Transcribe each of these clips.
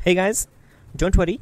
Hey guys, don't worry.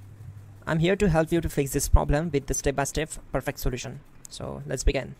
I'm here to help you to fix this problem with the step-by-step perfect solution. So let's begin.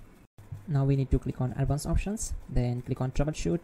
Now we need to click on advanced options, then click on troubleshoot.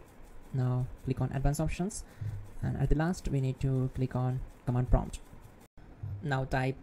Now click on advanced options and at the last we need to click on command prompt. Now type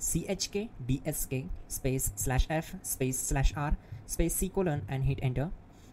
chk dsk space slash f space slash r space c colon and hit enter.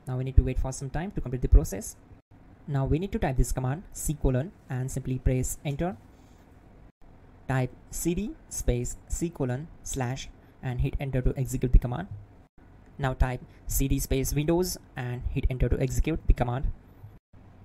Now we need to wait for some time to complete the process. Now we need to type this command c colon and simply press enter type cd space c colon slash and hit enter to execute the command. Now type cd space windows and hit enter to execute the command.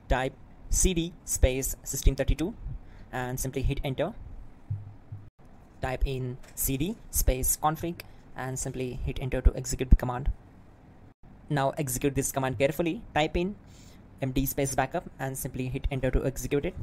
Type cd space system32 and simply hit enter. Type in cd space config and simply hit enter to execute the command. Now execute this command carefully. Type in md space backup and simply hit enter to execute it.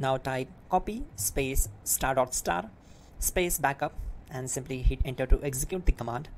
Now type copy space star dot star space backup and simply hit enter to execute the command.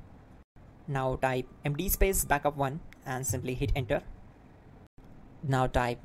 Now type md space backup1 and simply hit enter. Now type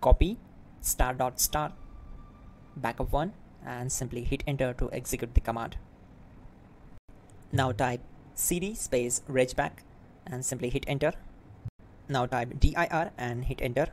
copy star dot star backup1 and simply hit enter to execute the command. Now type cd space regback and simply hit enter. Now type dir and hit enter.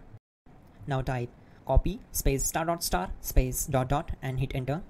Now type copy space star dot star space dot dot and hit enter.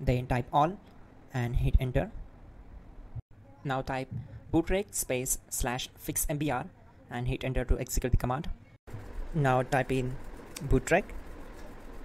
Then type all and hit enter. Now type bootrec space slash fix mbr and hit enter to execute the command. Now type in bootrec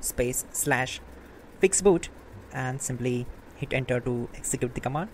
space slash fix boot and simply hit enter to execute the command.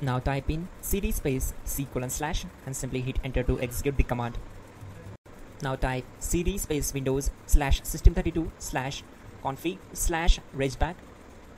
Now type in cd space c colon slash and simply hit enter to execute the command now type cd space windows slash system32 slash config slash regback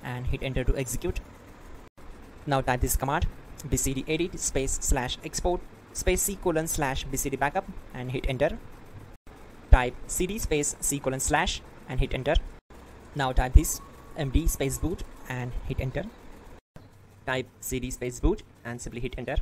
and hit enter to execute. Now type this command bcd edit space slash export space c colon slash bcd backup and hit enter. Type cd space c colon slash and hit enter. Now type this md space boot and hit enter. Type cd space boot and simply hit enter.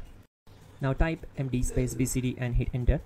Now type md space bcd and hit enter.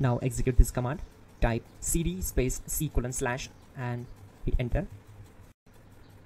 Now execute this command. Type cd space c colon slash and hit enter.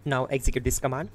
Now execute this command.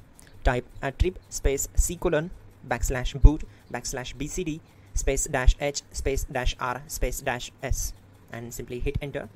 Type attrib space c colon backslash boot backslash bcd space dash h space dash r space dash s and simply hit enter.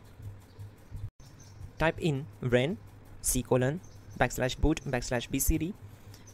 Type in ren c colon backslash boot backslash bcd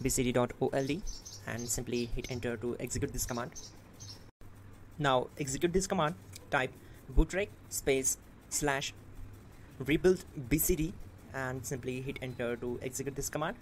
bcd.old and simply hit enter to execute this command. Now execute this command type bootrec space slash rebuild bcd and simply hit enter to execute this command.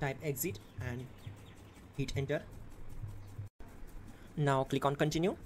Type exit and hit enter. Now click on continue.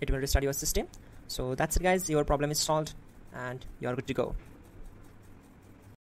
It will restart your system. So that's it guys. Your problem is solved and you're good to go